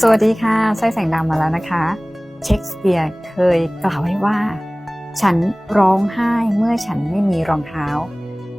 สวัสดีค่ะสร้อยแสงดาวมาแล้วนะคะ เชคสเปียร์เคยกล่าวไว้ว่า ฉันร้องไห้เมื่อฉันไม่มีรองเท้า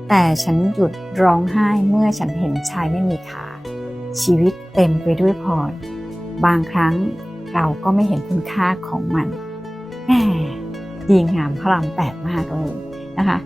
แต่ฉันหยุดร้องไห้เมื่อฉันเห็นชายไม่มีขา ชีวิตเต็มไปด้วยพร บางครั้งเราก็ไม่เห็นคุณค่าของมันแหมดีงามพลังแปดมากเลยนะคะ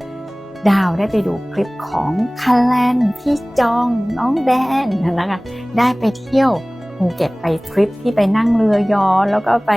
ดาวได้ไปดูคลิปของคันแลนพี่จองน้องแดนนะคะได้ไปเที่ยวภูเก็ตไปทริปที่ไปนั่งเรือยอแล้วก็ไป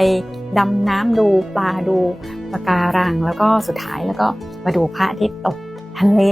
ดำน้ำดูปลาดูปะการัง แล้วก็สุดท้ายแล้วก็มาดูพระอาทิตย์ตกทะเล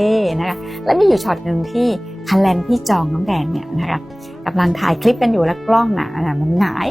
นะคะแล้วมีอยู่ช็อตหนึ่งที่คันแลนพี่จองน้องแดนเนี่ยนะคะกำลังถ่ายคลิปกันอยู่แล้วกล้องหนานะมันหงาย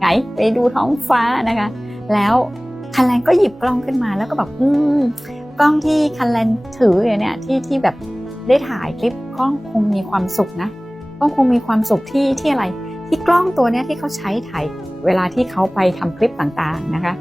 หงายไปดูท้องฟ้านะคะ แล้วคันแลนก็หยิบกล้องขึ้นมาแล้วก็แบบอืม กล้องที่คันแลนถืออยู่เนี่ยที่ที่แบบได้ถ่ายคลิปกล้องคงมีความสุขนะกล้องคงมีความสุขที่ที่อะไร ที่กล้องตัวเนี้ยที่เขาใช้ถ่ายเวลาที่เขาไปทำคลิปต่างๆนะคะ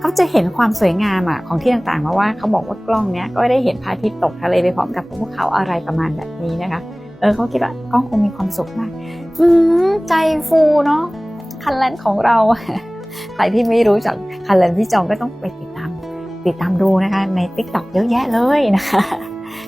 เขาจะเห็นความสวยงามอะของที่ต่างๆมาว่าเขาบอกว่ากล้องเนี้ยก็ได้เห็นพระอาทิตย์ตกทะเลไปพร้อมกับพวกเขาอะไรประมาณแบบนี้นะคะเออเขาคิดว่ากล้องคงมีความสุขมากอืมใจฟูเนาะคันแลนของเราใครที่ไม่รู้จักคันแลนพี่จองก็ต้องไปติด ตามติดตามดูนะคะใน t ิ k t o k เยอะแยะเลยนะคะ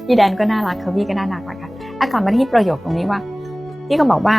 พี่แดนก็น่ารักเคอร์บี้ก็น่ารักนะคะอะกลับมาที่ประโยคตรงนี้ว่า ที่เขาบอกว่า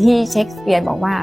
ที่เชคสเปียร์บอกว่า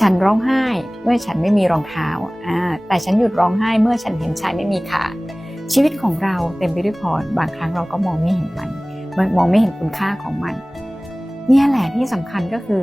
ฉันร้องไห้เมื่อฉันไม่มีรองเท้าแต่ฉันหยุดร้องไห้เมื่อฉันเห็นชายไม่มีขาชีวิตของเราเต็มไปด้วยพรบางครั้งเราก็มองไม่เห็นมันมองไม่เห็นคุณค่าของมัน เนี่ยแหละที่สำคัญก็คือ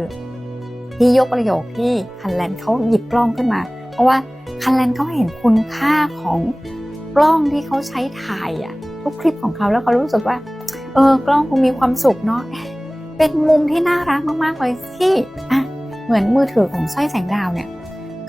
ที่ยกประโยคที่คันแลนเขาหยิบกล้องขึ้นมา เพราะว่า คันแลนเขาเห็นคุณค่าของกล้องที่เขาใช้ถ่ายอะทุกคลิปของเขาแล้วเขารู้สึกว่า เออกล้องคงมีความสุขเนาะเป็นมุมที่น่ารักมากๆเลยที่อะเหมือนมือถือของสร้อยแสงดาวเนี่ย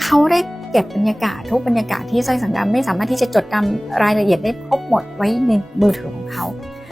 เขาได้เก็บบรรยากาศทุกบรรยากาศที่สร้อยแสงดาวไม่สามารถที่จะจดจำรายละเอียดได้ครบหมดไว้ในมือถือของเขา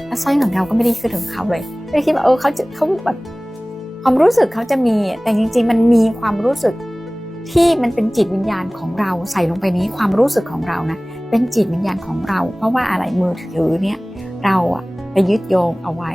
และสร้อยแสงดาวก็ไม่ได้คิดถึงเขาเลยไม่ได้คิดว่าเออเขาจะเขาแบบความรู้สึกเขาจะมีแต่จริง ๆ มันมีความรู้สึก ที่มันเป็นจิตวิญญาณของเราใส่ลงไปนี้ความรู้สึกของเรานะเป็นจิตวิญญาณของเรา เพราะว่าอะไรมือถือเนี่ยเราอะไปยึดโยงเอาไว้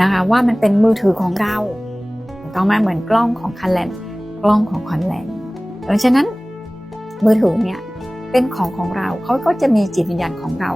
นะคะว่ามันเป็นมือถือของเราต้องไหมเหมือนกล้องของคันแลนกล้องของคันแลนดังฉะนั้นมือถือเนี่ยเป็นของของเราเขาก็จะมีจิตวิญญาณของเรา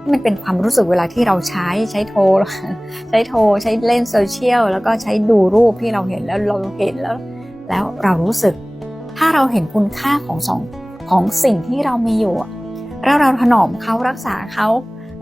ที่มันเป็นความรู้สึกเวลาที่เราใช้ใช้โทร ใช้โทรใช้เล่นโซเชียลแล้วก็ใช้ดูรูปที่เราเห็นแล้วเราเห็นแล้ว แล้วเรารู้สึก ถ้าเราเห็นคุณค่าของสองของสิ่งที่เรามีอยู่แล้วเราถนอมเขารักษาเขา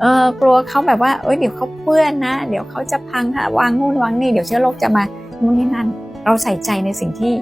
เออกลัวเขาแบบว่าเอ้ยเดี๋ยวเขาเปื้อนนะ เดี๋ยวเขาจะพังค่ะวางนู่นวางนี่เดี๋ยวเชื้อโรคจะมานู่นนี่นั่น เราใส่ใจในสิ่งที่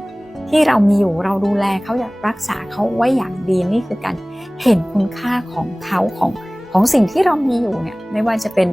ที่เรามีอยู่เราดูแลเขาอยากรักษาเขาไว้อย่างดีนี่คือการเห็นคุณค่าของเขาของของสิ่งที่เรามีอยู่เนี่ยไม่ว่าจะเป็น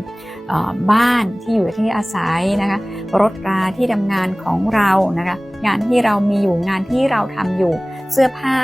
บ้านที่อยู่ที่อาศัยนะคะรถราที่ทำงานของเรานะคะ งานที่เรามีอยู่งานที่เราทำอยู่เสื้อผ้า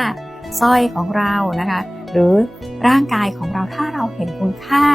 สร้อยของเรานะคะ หรือร่างกายของเราถ้าเราเห็นคุณค่า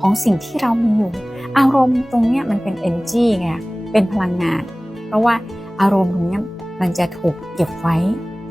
ของสิ่งที่เรามีอยู่ อารมณ์ตรงเนี้ยมันเป็น energy ไงเป็นพลังงาน เพราะว่าอารมณ์ตรงเนี้ยมันจะถูกเก็บไว้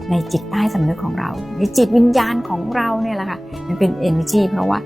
ในจิตใต้สำนึกของเราในจิตวิญญาณของเราเนี่ยแหละค่ะมันเป็น energy เพราะว่า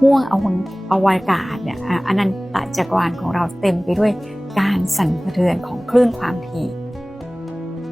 ห่วงอวอวกาศเนี่ยอนันตจักรวาลของเราเต็มไปด้วยการสั่นสะเทือนของคลื่นความถี่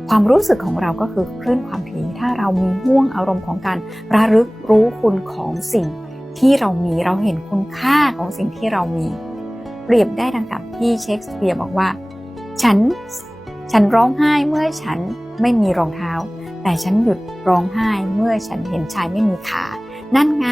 ความรู้สึกของเราก็คือคลื่นความถี่ถ้าเรามีห่วงอารมณ์ของการระลึกรู้คุณของสิ่งที่เรามีเราเห็นคุณค่าของสิ่งที่เรามี เปรียบได้ดังกับที่เชคสเปียร์บอกว่า ฉัน ฉันร้องไห้เมื่อฉันไม่มีรองเท้า แต่ฉันหยุดร้องไห้เมื่อฉันเห็นชายไม่มีขา นั่นไง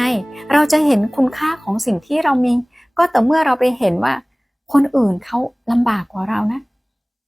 เราจะเห็นคุณค่าของสิ่งที่เรามี ก็แต่เมื่อเราไปเห็นว่า คนอื่นเขาลำบากกว่าเรานะ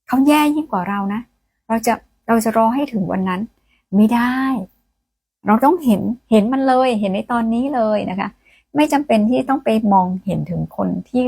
เขาแย่ยิ่งกว่าเรานะ เราจะเราจะรอให้ถึงวันนั้น ไม่ได้ เราต้องเห็นเห็นมันเลยเห็นในตอนนี้เลยนะคะ ไม่จำเป็นที่ต้องไปมองเห็นถึงคนที่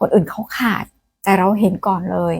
คนอื่นเขาขาด แต่เราเห็นก่อนเลย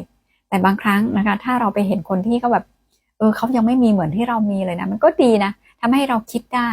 แต่บางครั้งนะคะ ถ้าเราไปเห็นคนที่เขาแบบ ออเขายังไม่มีเหมือนที่เรามีเลยนะ มันก็ดีนะทำให้เราคิดได้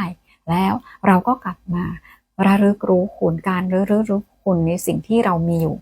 แล้วเราก็กลับมาระลึกรู้คุณการระลึกรู้คุณในสิ่งที่เรามีอยู่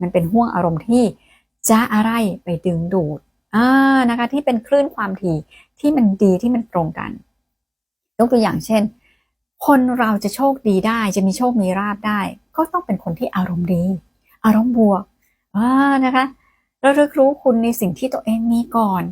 มันเป็นห่วงอารมณ์ที่จะอะไรไปดึงดูดอ่านะคะ ที่เป็นคลื่นความถี่ที่มันดีที่มันตรงกันยกตัวอย่างเช่น คนเราจะโชคดีได้จะมีโชคมีราบได้ ก็ต้องเป็นคนที่อารมณ์ดี อารมณ์บวกอ่านะคะระลึกรู้คุณในสิ่งที่ตัวเองมีก่อน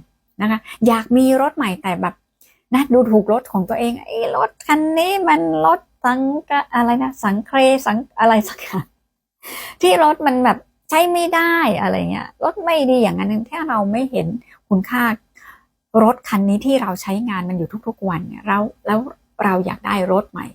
นะคะ อยากมีรถใหม่แต่แบบนะดูถูกรถของตัวเองไอ้รถคันนี้มันรถสังกอะไรนะสังเครสังอะไรสักอย่างที่รถมันแบบใช้ไม่ได้อะไรเงี้ยรถไม่ดีอย่างนั้นถ้าเราไม่เห็นคุณค่ารถคันนี้ที่เราใช้งานมันอยู่ทุกๆวันเนี่ยเราแล้วเราอยากได้รถใหม่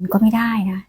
มันก็ไม่ได้นะ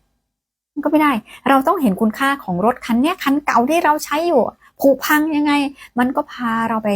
มันก็ไม่ได้ เราต้องเห็นคุณค่าของรถคันเนี้ยคันเก่าที่เราใช้อยู่ ผุพังยังไง มันก็พาเราไป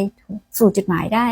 สู่จุดหมายได้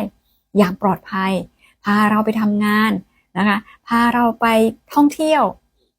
อย่างปลอดภัย พาเราไปทำงานนะคะ พาเราไปท่องเที่ยว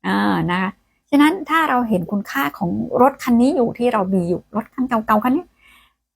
อ่านะคะฉะนั้นถ้าเราเห็นคุณค่าของรถคันนี้อยู่ที่เรามีอยู่รถคันเก่าๆคันนี้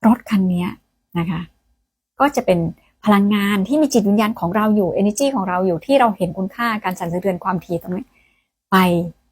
รถคันนี้นะคะ ก็จะเป็นพลังงานที่มีจิตวิญญาณของเราอยู่ energy ของเราอยู่ที่เราเห็นคุณค่าการสั่นสะเทือนความถี่ตรงนี้ ไป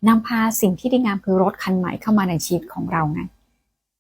นำพาสิ่งที่ดีงามคือรถคันใหม่เข้ามาในชีวิตของเราไง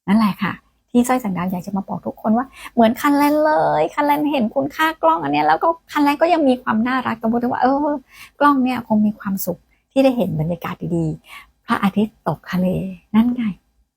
นั่นแหละค่ะ ที่สร้อยสังดาวอยากจะมาบอกทุกคนว่าเหมือนคันแลนเลยคันแลนเห็นคุณค่ากล้องอันนี้แล้วก็คันแลนก็ยังมีความน่ารักตรงที่ว่าเออกล้องเนี่ยคงมีความสุขที่ได้เห็นบรรยากาศดีๆ พระอาทิตย์ตกทะเลนั่นไง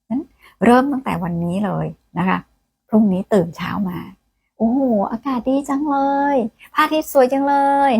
นั้นเริ่มตั้งแต่วันนี้เลยนะคะพรุ่งนี้ตื่นเช้ามาโอ้โหอากาศดีจังเลยพระอาทิตย์สวยจังเลย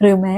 หรือแม้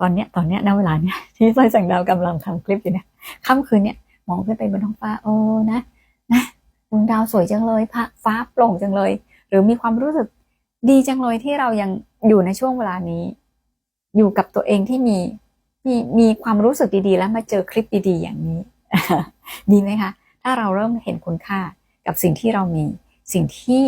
ตอนเนี้ยตอนเนี้ยณเวลาเนี้ยที่สร้อยแสงดาวกำลังทำคลิปอยู่เนี่ยค่ำคืนเนี่ยมองขึ้นไปบนท้องฟ้าโอ้นะ ดวงดาวสวยจังเลยพระฟ้าโปร่งจังเลย หรือมีความรู้สึกดีจังเลยที่เรายังอยู่ในช่วงเวลานี้ อยู่กับตัวเองที่มีมีมีความรู้สึกดีๆ แล้วมาเจอคลิปดีๆอย่างนี้ ดีไหมคะ ถ้าเราเริ่มเห็นคุณค่ากับสิ่งที่เรามี สิ่งที่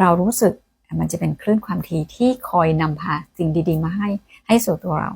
เรารู้สึกมันจะเป็นคลื่นความถี่ที่คอยนำพาสิ่งดี ๆ มาให้ให้สู่ตัวเรา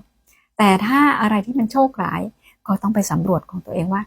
แต่ถ้าอะไรที่มันโชคร้าย ก็ต้องไปสำรวจของตัวเองว่า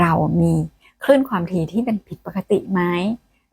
เรามี คลื่นความถี่ที่เป็นผิดปกติไหม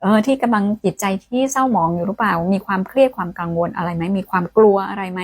เออที่กำลังจิตใจที่เศร้าหมองอยู่หรือเปล่า มีความเครียดความกังวลอะไรไหมมีความกลัวอะไรไหม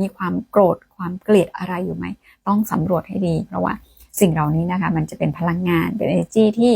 มีความโกรธความเกลียดอะไรอยู่ไหมต้องสำรวจให้ดี เพราะว่าสิ่งเหล่านี้นะคะ มันจะเป็นพลังงานเป็น energy ที่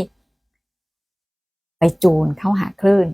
ไปจูนเข้าหาคลื่น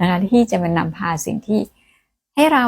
นะคะที่จะมานำพาสิ่งที่ให้เรา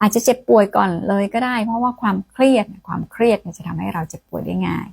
อาจจะเจ็บป่วยก่อนเลยก็ได้ เพราะว่าความเครียดความเครียดจะทำให้เราเจ็บป่วยได้ง่าย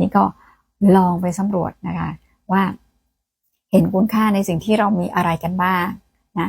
นี่ก็ ลองไปสำรวจนะคะว่าเห็นคุณค่าในสิ่งที่เรามีอะไรกันบ้างนะ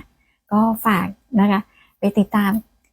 ก็ฝากนะคะไปติดตาม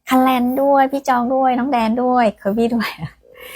คันแลนด้วย พี่จองด้วย น้องแดนด้วยเคอร์บี้ด้วย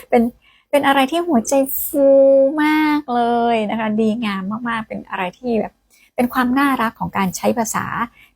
เป็นเป็นอะไรที่หัวใจฟูมากเลยนะคะดีงามมากๆเป็นอะไรที่แบบเป็นความน่ารักของการใช้ภาษา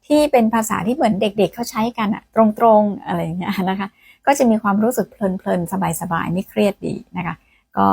ที่เป็นภาษาที่เหมือนเด็กๆเขาใช้กันอะตรงๆอะไรอย่างเงี้ยนะคะ ก็จะมีความรู้สึกเพลินๆสบายๆไม่เครียดดีนะคะ ก็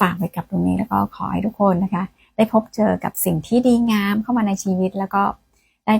ฝากไว้กับตรงนี้แล้วก็ขอให้ทุกคนนะคะ ได้พบเจอกับสิ่งที่ดีงามเข้ามาในชีวิตแล้วก็ได้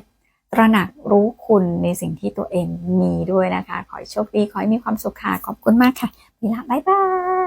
ตระหนักรู้คุณในสิ่งที่ตัวเองมีด้วยนะคะ ขอให้โชคดี ขอให้มีความสุขค่ะ ขอบคุณมากค่ะมีละบ๊ายบาย